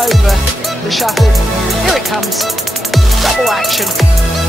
over the shuttle. Here it comes. Double action.